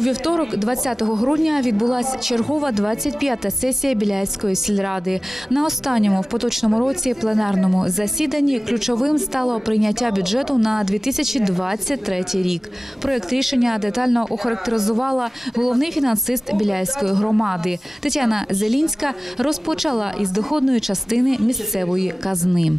вівторок, 20 грудня, відбулася чергова 25-та сесія Біляївської сільради. На останньому в поточному році пленарному засіданні ключовим стало прийняття бюджету на 2023 рік. Проект рішення детально охарактеризувала головний фінансист Біляївської громади. Тетяна Зелінська розпочала із доходної частини місцевої казни.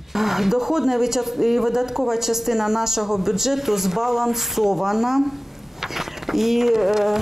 Доходна і видаткова частина нашого бюджету збалансована і е,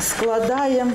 складає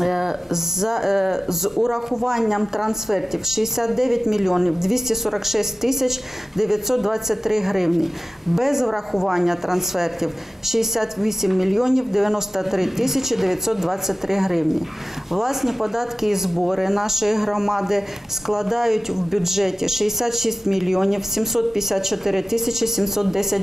е, е, з урахуванням трансфертів 69 мільйонів 246 тисяч 923 гривні. Без врахування трансфертів 68 мільйонів 93 тисячі 923 гривні. Власні податки і збори нашої громади складають в бюджеті 66 мільйонів 754 тисячі 710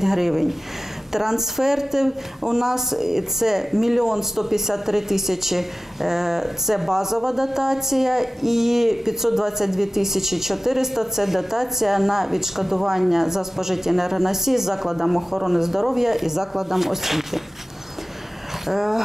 гривень. Трансферти у нас це мільйон 153 тисячі е, це базова дотація і 522 тисячі 400 це дотація на відшкодування за спожиті енергоносії закладам охорони здоров'я і закладам освіти. Е,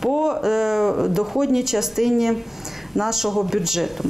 По е, доходній частині нашого бюджету.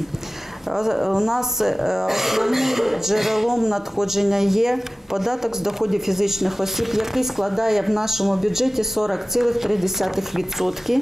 У нас основним джерелом надходження є податок з доходів фізичних осіб, який складає в нашому бюджеті 40,3%.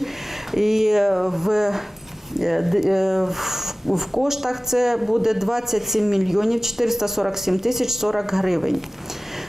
І е, в Е, е, в- В коштах це буде 27 мільйонів 447 тисяч 40 гривень.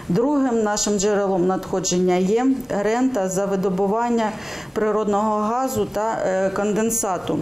Другим нашим джерелом надходження є рента за видобування природного газу та конденсату.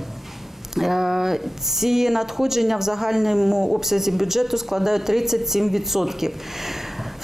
Ці надходження в загальному обсязі бюджету складають 37%.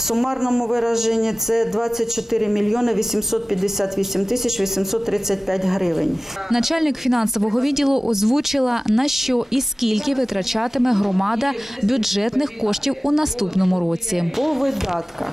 В сумарному вираженні це 24 мільйони 858 тисяч 835 гривень. Начальник фінансового відділу озвучила, на що і скільки витрачатиме громада бюджетних коштів у наступному році. По видатках.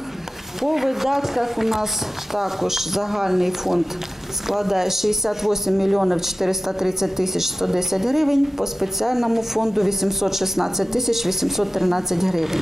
По видатках у нас також загальний фонд складає 68 мільйонів 430 тисяч 110 гривень, по спеціальному фонду 816 тисяч 813 гривень.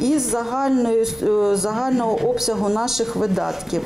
Із загальної, е, загального обсягу наших видатків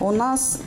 у нас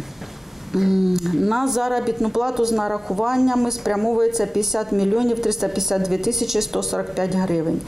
На заробітну плату з нарахуваннями спрямовується 50 мільйонів 352 тисячі 145 гривень.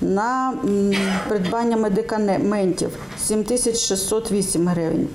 На придбання медикаментів 7608 гривень.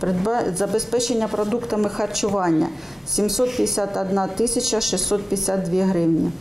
Забезпечення продуктами харчування 751 тисяча 652 гривні.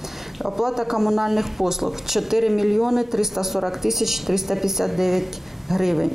Оплата комунальних послуг 4 мільйони 340 тисяч 359 гривень.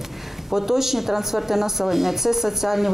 Поточні трансферти населення це соціальні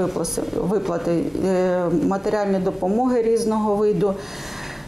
виплати, е, матеріальні допомоги різного виду,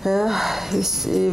е,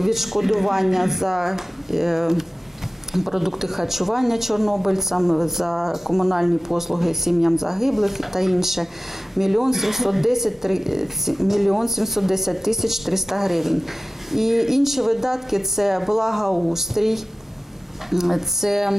відшкодування за е, продукти харчування чорнобильцям, за комунальні послуги сім'ям загиблих та інше. Мільйон 710, три- мільйон 710 тисяч 300 гривень. І інші видатки це благоустрій, це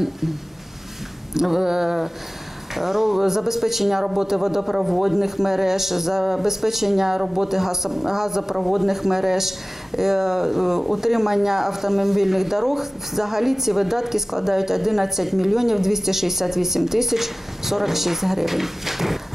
забезпечення роботи водопроводних мереж, забезпечення роботи газо- газопроводних мереж, е, утримання автомобільних дорог. Взагалі ці видатки складають 11 мільйонів 268 тисяч 46 гривень.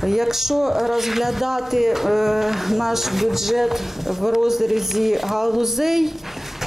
Якщо розглядати е, наш бюджет в розрізі галузей,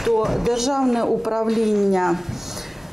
то державне управління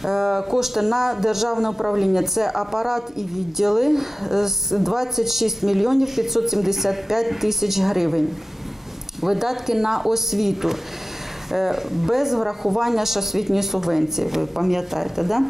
Е, Кошти на державне управління це апарат і відділи е, з 26 мільйонів 575 тисяч гривень. Видатки на освіту без врахування ж освітньої субвенції, ви пам'ятаєте, да?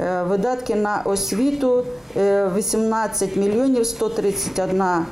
Е, Видатки на освіту е, 18 мільйонів 131 е,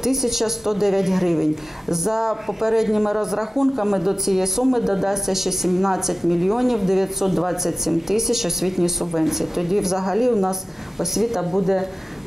1109 гривень. За попередніми розрахунками до цієї суми додасться ще 17 мільйонів 927 тисяч освітньої субвенції. Тоді взагалі у нас освіта буде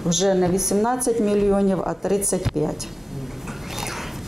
вже не 18 мільйонів, а 35.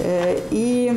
Е, І е,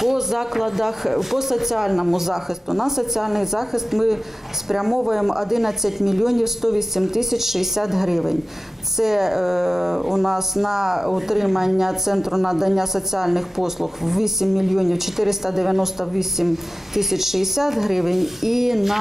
по закладах, по соціальному захисту. На соціальний захист ми спрямовуємо 11 мільйонів 108 тисяч 60 гривень. Це е, у нас на утримання центру надання соціальних послуг 8 мільйонів 498 тисяч 60 гривень і на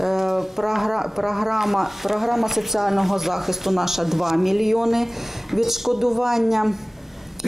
Е, програ- Програма, програма соціального захисту наша 2 мільйони. Відшкодування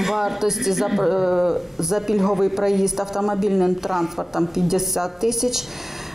вартості за, е, за пільговий проїзд автомобільним транспортом 50 тисяч.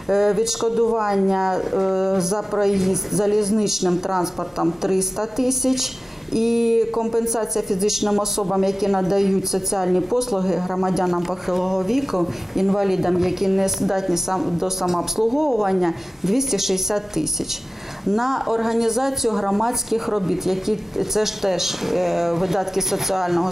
Е, Відшкодування е, за проїзд залізничним транспортом 300 тисяч. І компенсація фізичним особам, які надають соціальні послуги громадянам похилого віку, інвалідам, які не здатні до самообслуговування, 260 тисяч. На організацію громадських робіт, які це ж теж е, видатки соціального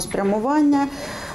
спрямування,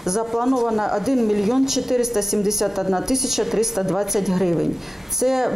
заплановано 1 мільйон 471 тисяча 320 гривень. Це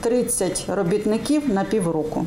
30 робітників на півроку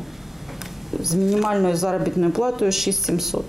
з мінімальною заробітною платою 6700.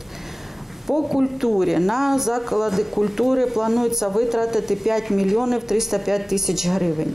По культурі на заклади культури планується витратити 5 мільйонів 305 тисяч гривень.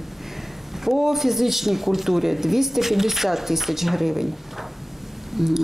По фізичній культурі 250 тисяч гривень.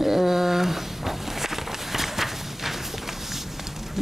Е,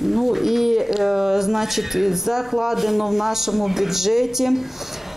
Ну і, е, значить, закладено в нашому бюджеті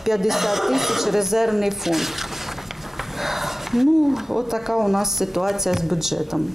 50 тисяч резервний фонд. Ну, от така у нас ситуація з бюджетом.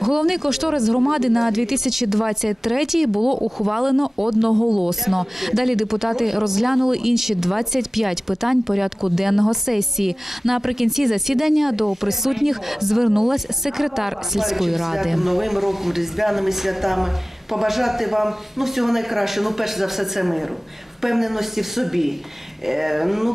Головний кошторис громади на 2023 було ухвалено одноголосно. Далі депутати розглянули інші 25 питань порядку денного сесії. Наприкінці засідання до присутніх звернулась секретар сільської ради. Новим роком, різдвяними святами. Побажати вам ну, всього найкращого, ну, перш за все, це миру, впевненості в собі, е, ну,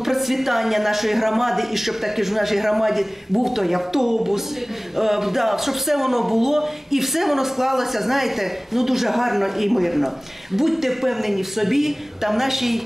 процвітання нашої громади, і щоб таки ж в нашій громаді був той автобус, е, да, щоб все воно було і все воно склалося, знаєте, ну дуже гарно і мирно. Будьте впевнені в собі та в нашій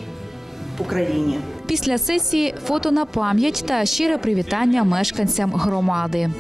Україні. Після сесії фото на пам'ять та щире привітання мешканцям громади.